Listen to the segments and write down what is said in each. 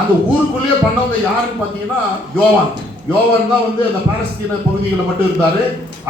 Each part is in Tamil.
அந்த ஊருக்குள்ளேயே பண்ணவங்க யாருன்னு பார்த்தீங்கன்னா யோவான். யோவான் தான் வந்து அந்த பாலஸ்தீன பகுதிகளில் மட்டும் இருந்தார்.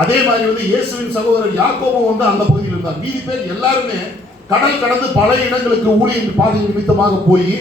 அதே மாதிரி வந்து இயேசுவின் சகோதரர் யாக்கோபம் வந்து அந்த பகுதியில் இருந்தார். மீதி பேர் எல்லாருமே கடல் கடந்து பல இடங்களுக்கு ஊழியர் பாதை நிமித்தமாக போய்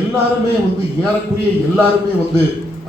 எல்லாருமே வந்து ஏறக்குறைய எல்லாருமே வந்து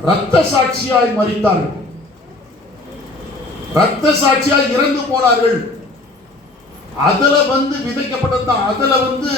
ரத்த சாட்சியாய் மறித்தார்கள் ரத்த சாட்சியாய் இறந்து போனார்கள். அதுல வந்து விதைக்கப்பட்டது தான் அதுல வந்து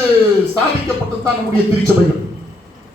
ஸ்தாபிக்கப்பட்டது தான் நம்முடைய திருச்சபைகள்.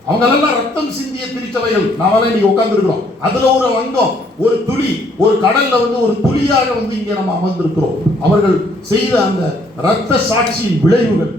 அவங்க எல்லாம் ரத்தம் சிந்திய பிரித்தவைகள். நாமெல்லாம் இன்னைக்கு உட்கார்ந்துருக்கிறோம். அதுல ஒரு அங்கம் ஒரு துளி ஒரு கடல்ல வந்து ஒரு துளியாக வந்து இங்கே நம்ம அமர்ந்திருக்கிறோம். அவர்கள் செய்த அந்த ரத்த சாட்சியின் விளைவுகள்.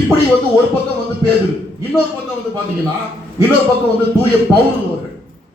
இப்படி வந்து ஒரு பக்கம் வந்து பேதுரு இன்னொரு பக்கம் வந்து பாத்தீங்கன்னா இன்னொரு பக்கம் வந்து தூய பவுல் அவர்கள்.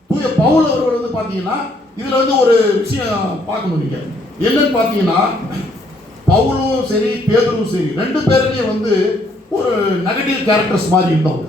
தூய பவுல் அவர்கள் வந்து பாத்தீங்கன்னா இதுல வந்து ஒரு விஷயம் பார்க்கணும் நீங்க. என்னன்னு பாத்தீங்கன்னா பவுலும் சரி பேதரும் சரி ரெண்டு பேருமே வந்து ஒரு நெகட்டிவ் கேரக்டர்ஸ் மாதிரி இருந்தவங்க.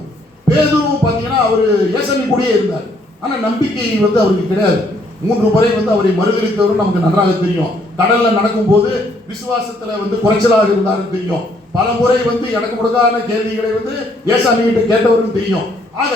பேதுருவும் பார்த்தீங்கன்னா அவர் ஏசனி கூடயே இருந்தார். ஆனால் நம்பிக்கை வந்து அவருக்கு கிடையாது. மூன்று முறை வந்து அவரை மறுதளித்தவரும் நமக்கு நன்றாக தெரியும். கடலில் நடக்கும்போது விசுவாசத்தில் வந்து குறைச்சலாக இருந்தாருன்னு தெரியும். பல முறை வந்து எனக்கு முழுதான கேள்விகளை வந்து ஏசாமி கிட்ட கேட்டவரும் தெரியும். ஆக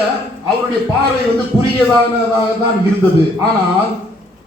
அவருடைய பார்வை வந்து குறுகியதானதாக தான் இருந்தது. ஆனால்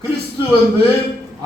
கிறிஸ்து வந்து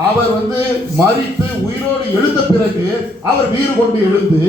அவர் வந்து மறித்து உயிரோடு எழுந்த பிறகு அவர் வீறு கொண்டு எழுந்து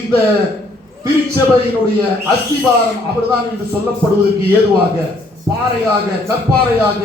இந்த திருச்சபையினுடைய அஸ்திபாரம் அவர்தான் என்று சொல்லப்படுவதற்கு ஏதுவாக பாறையாக கற்பாறையாக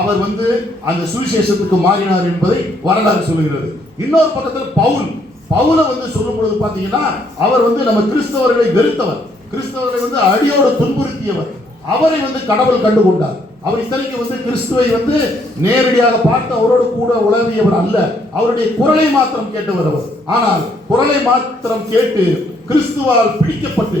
அவர் வந்து அந்த சுவிசேஷத்துக்கு மாறினார் என்பதை வரலாறு சொல்லுகிறது. இன்னொரு பக்கத்தில் பவுல் பவுலை வந்து சொல்லும் பொழுது பார்த்தீங்கன்னா அவர் வந்து நம்ம கிறிஸ்தவர்களை வெறுத்தவர். கிறிஸ்தவர்களை வந்து அடியோடு துன்புறுத்தியவர். அவரை வந்து கடவுள் கண்டு கொண்டார் அவர் இத்தனைக்கு வந்து கிறிஸ்துவை வந்து நேரடியாக பார்த்து அவரோடு கூட உலவியவர் அல்ல. அவருடைய குரலை மாத்திரம் கேட்டவர் அவர். ஆனால் குரலை மாத்திரம் கேட்டு கிறிஸ்துவால் பிடிக்கப்பட்டு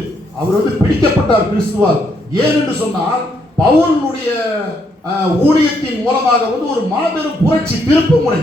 அவர் வந்து பிடிக்கப்பட்டார் கிறிஸ்துவால். ஏன் என்று சொன்னால் பவுலுடைய ஊழியத்தின் மூலமாக வந்து ஒரு மாபெரும் புரட்சி திருப்பு முனை.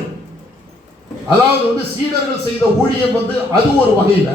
அதாவது வந்து சீடர்கள் செய்த ஊழியம் வந்து அது ஒரு வகையில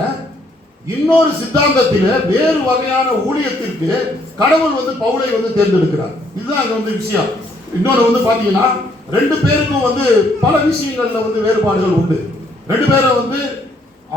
இன்னொரு சித்தாந்தத்தில வேறு வகையான ஊழியத்திற்கு கடவுள் வந்து பவுலை வந்து தேர்ந்தெடுக்கிறார். இதுதான் அங்க வந்து விஷயம். இன்னொன்று வந்து பாத்தீங்கன்னா ரெண்டு பேருக்கும் வந்து பல விஷயங்கள்ல வந்து வேறுபாடுகள் உண்டு. ரெண்டு பேரும் வந்து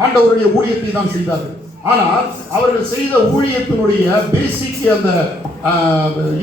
ஆண்டவருடைய ஊழியத்தை தான் செய்தார்கள். ஆனால் அவர்கள் செய்த ஊழியத்தினுடைய பேசிக் அந்த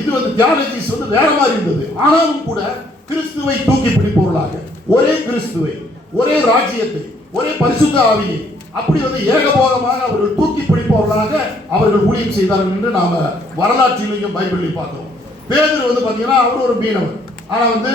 இது வந்து தியாலஜிஸ் வந்து வேற மாதிரி இருந்தது. ஆனாலும் கூட கிறிஸ்துவை தூக்கி பிடிப்பவர்களாக. ஒரே கிறிஸ்துவை ஒரே ராஜ்யத்தை ஒரே பரிசுத்த ஆவியை அப்படி வந்து ஏகபோகமாக அவர்கள் தூக்கி பிடிப்பவர்களாக அவர்கள் ஊழியம் செய்தார்கள் என்று நாம வரலாற்றிலையும் பைபிளையும் பார்க்கிறோம் பேதர் வந்து பார்த்தீங்கன்னா அவர் ஒரு மீனவர். ஆனால் வந்து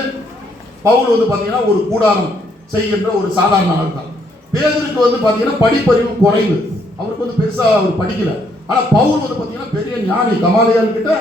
பவுல் வந்து பார்த்தீங்கன்னா ஒரு கூடாரம் செய்கின்ற ஒரு சாதாரண ஆள் தான் பேதருக்கு வந்து பார்த்தீங்கன்னா படிப்பறிவு குறைவு. அவருக்கு வந்து பெருசாக அவர் படிக்கல. ஆனால் பவுல் வந்து பார்த்தீங்கன்னா பெரிய ஞானி. கமாலியால் கிட்ட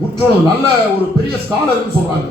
முற்றோம் நல்ல ஒரு பெரிய ஸ்காலர்னு சொல்கிறாங்க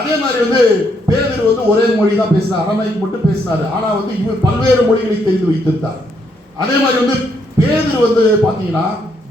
அதே மாதிரி வந்து பேதர் வந்து ஒரே மொழி தான் பேசினார். அரமைக்கு மட்டும் பேசினார். ஆனால் வந்து இவர் பல்வேறு மொழிகளை தெரிந்து வைத்திருந்தார். அதே மாதிரி வந்து பேதர் வந்து பார்த்தீங்கன்னா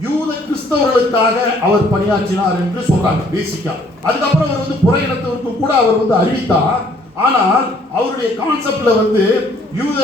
யூத கிறிஸ்தவர்களுக்காக அவர் பணியாற்றினார் என்று சொல்றாங்க பேசிக்கா. அதுக்கப்புறம் அவர் வந்து புற இனத்தவருக்கு கூட அவர் வந்து அறிவித்தார் ஆனால் அவருடைய கான்செப்ட்ல வந்து யூத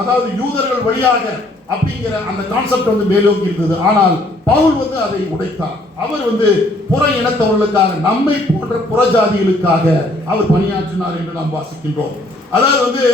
அதாவது யூதர்கள் வழியாக அப்படிங்கிற அந்த கான்செப்ட் வந்து மேலோங்கி இருந்தது. ஆனால் பவுல் வந்து அதை உடைத்தார். அவர் வந்து புற இனத்தவர்களுக்காக நம்மை போன்ற புறஜாதிகளுக்காக அவர் பணியாற்றினார் என்று நாம் வாசிக்கின்றோம். அதாவது வந்து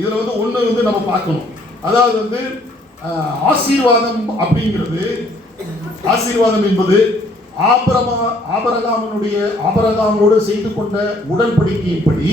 இதுல வந்து ஒன்று வந்து நம்ம பார்க்கணும். அதாவது வந்து ஆசீர்வாதம் அப்படிங்கிறது ஆசீர்வாதம் என்பது ஆபரமா ஆபரகாமனுடைய ஆபரகாமனோடு செய்து கொண்ட உடன்படிக்கையின்படி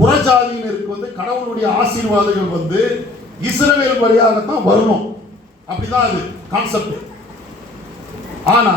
புறஜாதியினருக்கு வந்து கடவுளுடைய ஆசீர்வாதங்கள் வந்து இஸ்ரவேல் வழியாகத்தான் வரணும். அப்படிதான் அது கான்செப்ட் ஆனா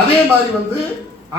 அதே மாதிரி வந்து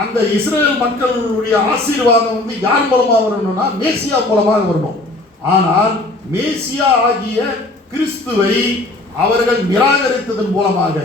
அந்த இஸ்ரேல் மக்களுடைய ஆசீர்வாதம் வந்து யார் மூலமாக வரணும்னா மேசியா மூலமாக வரணும். ஆனால் மேசியா ஆகிய கிறிஸ்துவை அவர்கள் நிராகரித்ததன் மூலமாக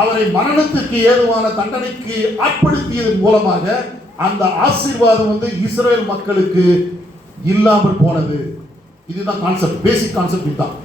அவரை மரணத்துக்கு ஏதுவான தண்டனைக்கு ஆட்படுத்தியதன் மூலமாக அந்த ஆசீர்வாதம் வந்து இஸ்ரேல் மக்களுக்கு இல்லாமல் போனது. இதுதான் கான்செப்ட் பேசிக் கான்செப்ட் இதுதான்.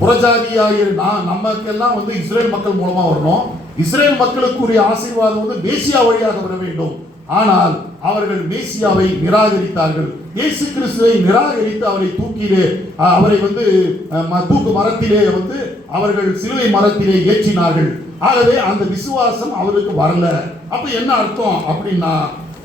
புறஜாதியாக நான் நமக்கெல்லாம் வந்து இஸ்ரேல் மக்கள் மூலமாக வரணும். இஸ்ரேல் மக்களுக்குரிய ஆசீர்வாதம் வந்து மேசியா வழியாக வர வேண்டும். ஆனால் அவர்கள் மேசியாவை நிராகரித்தார்கள். இயேசு கிறிஸ்துவை நிராகரித்து அவரை தூக்கிலே அவரை வந்து ம- தூக்கு மரத்திலே வந்து அவர்கள் சிலுவை மரத்திலே ஏற்றினார்கள். ஆகவே அந்த விசுவாசம் அவருக்கு வரல. அப்ப என்ன அர்த்தம் அப்படின்னா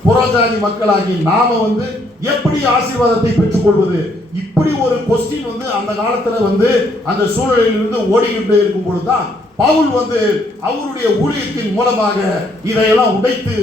புறஜாதி மக்களாகி நாம வந்து எப்படி ஆசீர்வாதத்தை பெற்றுக்கொள்வது? இப்படி ஒரு கொஸ்டின் வந்து அந்த காலத்துல வந்து அந்த சூழலில் இருந்து ஓடிக்கிட்டே இருக்கும் பொழுதுதான் பவுல் வந்து அவருடைய ஊழியத்தின் மூலமாக இதையெல்லாம் உடைத்து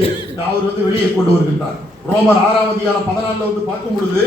அவர் வந்து வெளியே கொண்டு வருகின்றார். ரோமர் ஆறாம் அதிகாரம் பதினாலுல வந்து பார்க்கும் பொழுது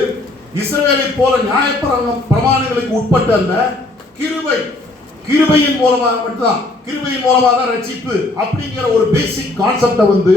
இஸ்ரேலை போல நியாயப்பிரம பிரமாணங்களுக்கு உட்பட்டு அல்ல கிருபை கிருபையின் மூலமாக மட்டும்தான் கிருபையின் மூலமாக தான் ரட்சிப்பு அப்படிங்கிற ஒரு பேசிக் கான்செப்டை வந்து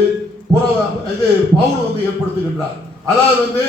இது பவுல் வந்து ஏற்படுத்துகின்றார். அதாவது வந்து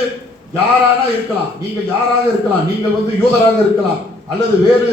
யாரானா இருக்கலாம். நீங்கள் யாராக இருக்கலாம். நீங்கள் வந்து யூதராக இருக்கலாம். அல்லது வேறு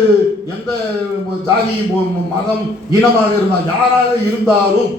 எந்த ஜாதி மதம் இனமாக இருந்தால் யாராக இருந்தாலும்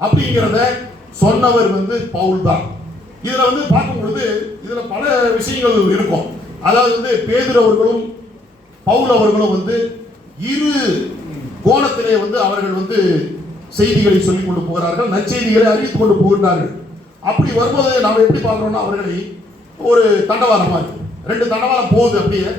அப்படிங்கிறத சொன்னவர் வந்து பவுல் தான். இதில் வந்து பார்க்கும் பொழுது இதில் பல விஷயங்கள் இருக்கும். அதாவது வந்து பேதர் அவர்களும் பவுல் அவர்களும் வந்து இரு கோணத்திலே வந்து அவர்கள் வந்து செய்திகளை சொல்லிக் கொண்டு போகிறார்கள் நற்செய்திகளை அறிவித்துக் கொண்டு போகின்றார்கள் அப்படி வரும்போது நாம் எப்படி பார்க்கிறோம்னா அவர்களை ஒரு தண்டவாளம் மாதிரி ரெண்டு தண்டவாளம் போகுது அப்படியே.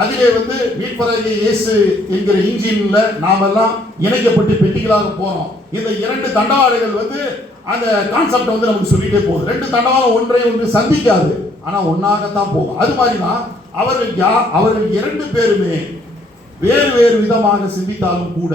அதிலே வந்து மீட்பராகிய இயேசு என்கிற இன்ஜின்ல நாமெல்லாம் இணைக்கப்பட்டு பெட்டிகளாக போறோம். இந்த இரண்டு தண்டவாளங்கள் வந்து அந்த கான்செப்ட் வந்து நமக்கு சொல்லிட்டே போகுது. ரெண்டு தண்டவாளம் ஒன்றை ஒன்று சந்திக்காது ஆனா ஒன்னாகத்தான் போகும். அது மாதிரி தான் அவர்கள் யார் அவர்கள் இரண்டு பேருமே வேறு வேறு விதமாக சிந்தித்தாலும் கூட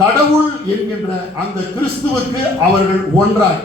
கடவுள் என்கின்ற அந்த கிறிஸ்துவுக்கு அவர்கள் ஒன்றாய்.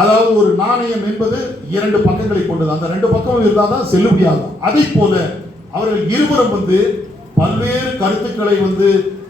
அதாவது ஒரு நாணயம் என்பது இரண்டு பக்கங்களை கொண்டது. அந்த ரெண்டு பக்கமும் இருந்தால் தான் செல்லுபடியாகும் அதை போல அவர்கள் இருவரும் வந்து பல்வேறு கருத்துக்களை வந்து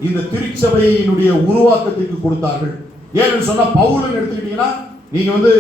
இந்த திருச்சபையினுடைய உருவாக்கத்திற்கு கொடுத்தார்கள். ஏன்னு சொன்னா பவுலன் எடுத்துக்கிட்டீங்கன்னா நீங்க வந்து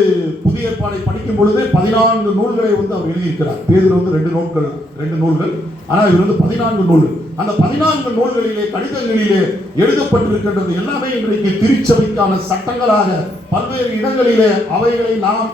புதிய ஏற்பாடை படிக்கும் பொழுது பதினான்கு நூல்களை வந்து அவர் எழுதியிருக்கிறார். பேதில் வந்து ரெண்டு நூல்கள் ரெண்டு நூல்கள். ஆனால் இவர் வந்து பதினான்கு நூல்கள் அந்த பதினான்கு நூல்களிலே கடிதங்களிலே எழுதப்பட்டிருக்கின்றது எல்லாமே இன்றைக்கு திருச்சபைக்கான சட்டங்களாக. பல்வேறு இடங்களிலே அவைகளை நாம்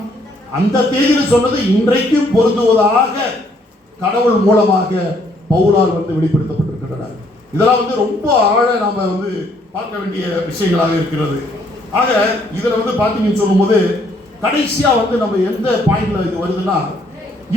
அந்த தேதியில் சொன்னது இன்றைக்கும் பொருந்துவதாக கடவுள் மூலமாக பவுலால் வந்து வெளிப்படுத்தப்பட்டிருக்கின்றன இதெல்லாம் வந்து ரொம்ப ஆழ நாம வந்து பார்க்க வேண்டிய விஷயங்களாக இருக்கிறது. ஆக இதுல வந்து பாத்தீங்கன்னு சொல்லும்போது கடைசியா வந்து நம்ம எந்த பாயிண்ட்ல இது வருதுன்னா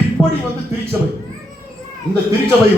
இப்படி வந்து திருச்சபை இந்த திருச்சபை